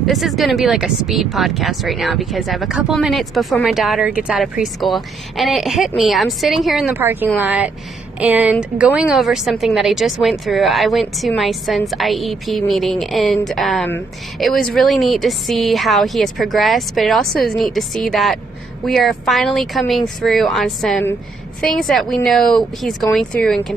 this is going to be like a speed podcast right now because I have a couple minutes before my daughter gets out of preschool. And it hit me. I'm sitting here in the parking lot and going over something that I just went through. I went to my son's IEP meeting, and um, it was really neat to see how he has progressed, but it also is neat to see that we are finally coming through on some things that we know he's going through and can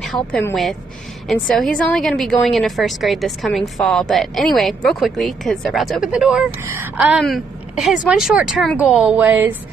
help him with. And so he's only going to be going into first grade this coming fall. But anyway, real quickly, because they're about to open the door, um, his one short term goal was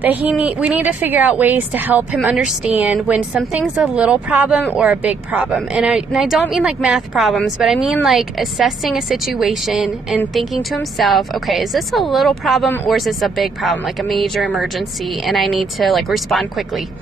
that he need we need to figure out ways to help him understand when something's a little problem or a big problem. And I and I don't mean like math problems, but I mean like assessing a situation and thinking to himself, okay, is this a little problem or is this a big problem, like a major emergency and I need to like respond quickly.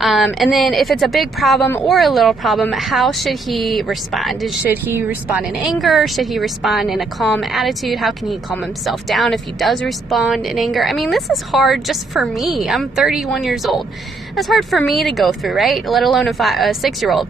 Um, and then, if it's a big problem or a little problem, how should he respond? Should he respond in anger? Should he respond in a calm attitude? How can he calm himself down if he does respond in anger? I mean, this is hard just for me. I'm 31 years old. That's hard for me to go through, right? Let alone a, a six year old.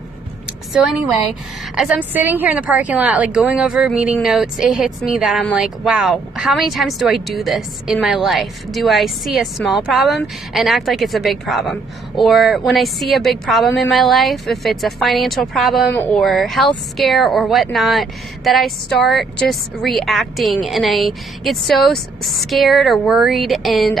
So anyway, as I'm sitting here in the parking lot, like going over meeting notes, it hits me that I'm like, wow, how many times do I do this in my life? Do I see a small problem and act like it's a big problem? Or when I see a big problem in my life, if it's a financial problem or health scare or whatnot, that I start just reacting and I get so scared or worried and,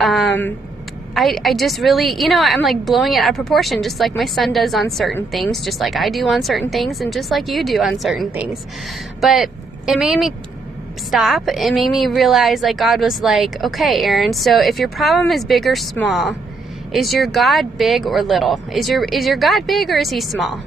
um, I, I just really, you know, I'm like blowing it out of proportion, just like my son does on certain things, just like I do on certain things, and just like you do on certain things. But it made me stop. It made me realize, like, God was like, okay, Aaron, so if your problem is big or small, is your God big or little? Is your is your God big or is he small?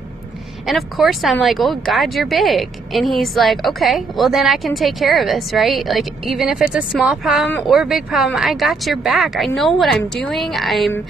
And of course, I'm like, oh, God, you're big. And he's like, okay, well, then I can take care of this, right? Like, even if it's a small problem or a big problem, I got your back. I know what I'm doing. I'm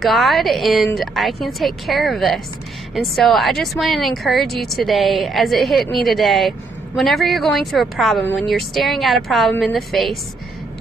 God and I can take care of this. And so I just want to encourage you today, as it hit me today, whenever you're going through a problem, when you're staring at a problem in the face,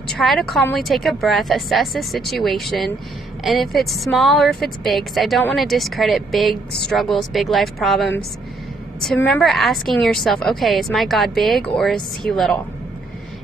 try to calmly take a breath, assess the situation, and if it's small or if it's big, because I don't want to discredit big struggles, big life problems, to remember asking yourself, okay, is my God big or is he little?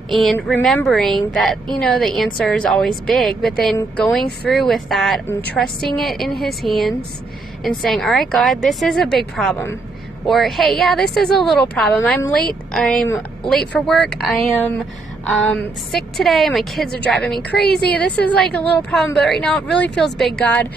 And remembering that, you know, the answer is always big, but then going through with that and trusting it in his hands and saying, all right, God, this is a big problem. Or, hey, yeah, this is a little problem. I'm late. I'm late for work. I am um, sick today. My kids are driving me crazy. This is like a little problem, but right now it really feels big, God.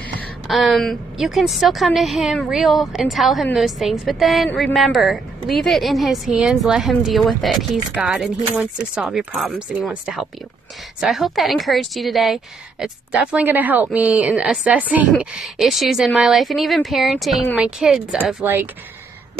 Um, you can still come to Him real and tell Him those things, but then remember, leave it in His hands. Let Him deal with it. He's God and He wants to solve your problems and He wants to help you. So I hope that encouraged you today. It's definitely going to help me in assessing issues in my life and even parenting my kids of like,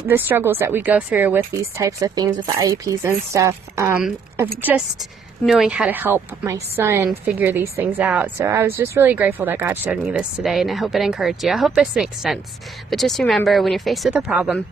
the struggles that we go through with these types of things with the IEPs and stuff, um, of just knowing how to help my son figure these things out. So I was just really grateful that God showed me this today, and I hope it encouraged you. I hope this makes sense. But just remember, when you're faced with a problem,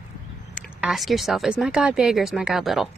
ask yourself, is my God big or is my God little?